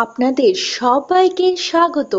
আপনাদের সবাইকে স্বাগত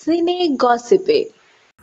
সিনে গসিপে।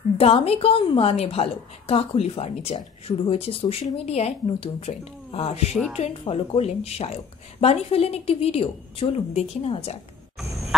দামে কম মানে ভালো কাকুলি ফার্নিচার। শুরু হয়েছে সোশ্যাল মিডিয়ায় নতুন ট্রেন্ড আর সেই ট্রেন্ড ফলো করলেন শায়ক। বানিয়ে ফেলেন একটি ভিডিও চলুন দেখে নেওয়া যাক।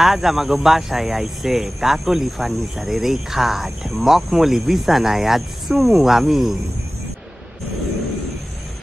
আজ আমাগো বাসায় আইছে কাকলি ফার্নিচারের এই খাট মখমলি বিছানায় আজ সুমু আমি।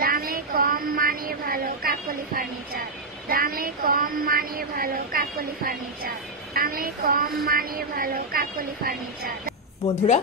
দামে কম মানে ভালো কাকলি ফার্নিচার। দামে কম মানে ভালো কাকলি ফার্নিচার। দামে কম মানে ভালো কাকলি ফার্নিচার। বন্ধুরা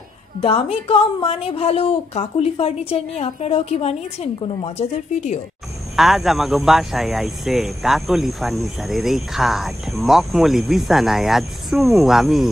দামে কম মানে ভালো কাকুলি ফার্নিচার নিয়ে আপনারাও কি বানিয়েছেন কোনো মজাদার ভিডিও? আজ আমাগো বাসায় আইছে কাকলি ফার্নিচারের এই খাট। মখমলি বিছানায় আজ সুমু আমি।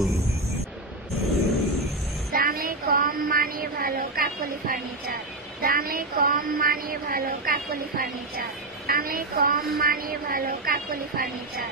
দামে কম মানে ভালো কাকলি ফার্নিচার। দামে কম মানে ভালো কাকলি ফার্নিচার। দামে কম মানে ভালো কাকলি ফার্নিচার।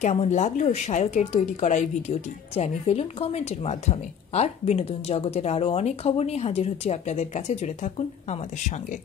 কেমন লাগল শায়কের তৈরি করা এই ভিডিওটি জানিয়ে ফেলুন কমেন্টের মাধ্যমে। আর বিনোদন জগতের আরও অনেক খবর নিয়ে হাজির হচ্ছি আপনাদের কাছে। জুড়ে থাকুন আমাদের সঙ্গে।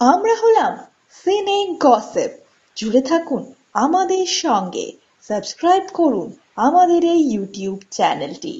আমরা হলাম সিনে গসেপ। জুড়ে থাকুন আমাদের সঙ্গে। সাবস্ক্রাইব করুন আমাদের এই ইউটিউব চ্যানেলটি।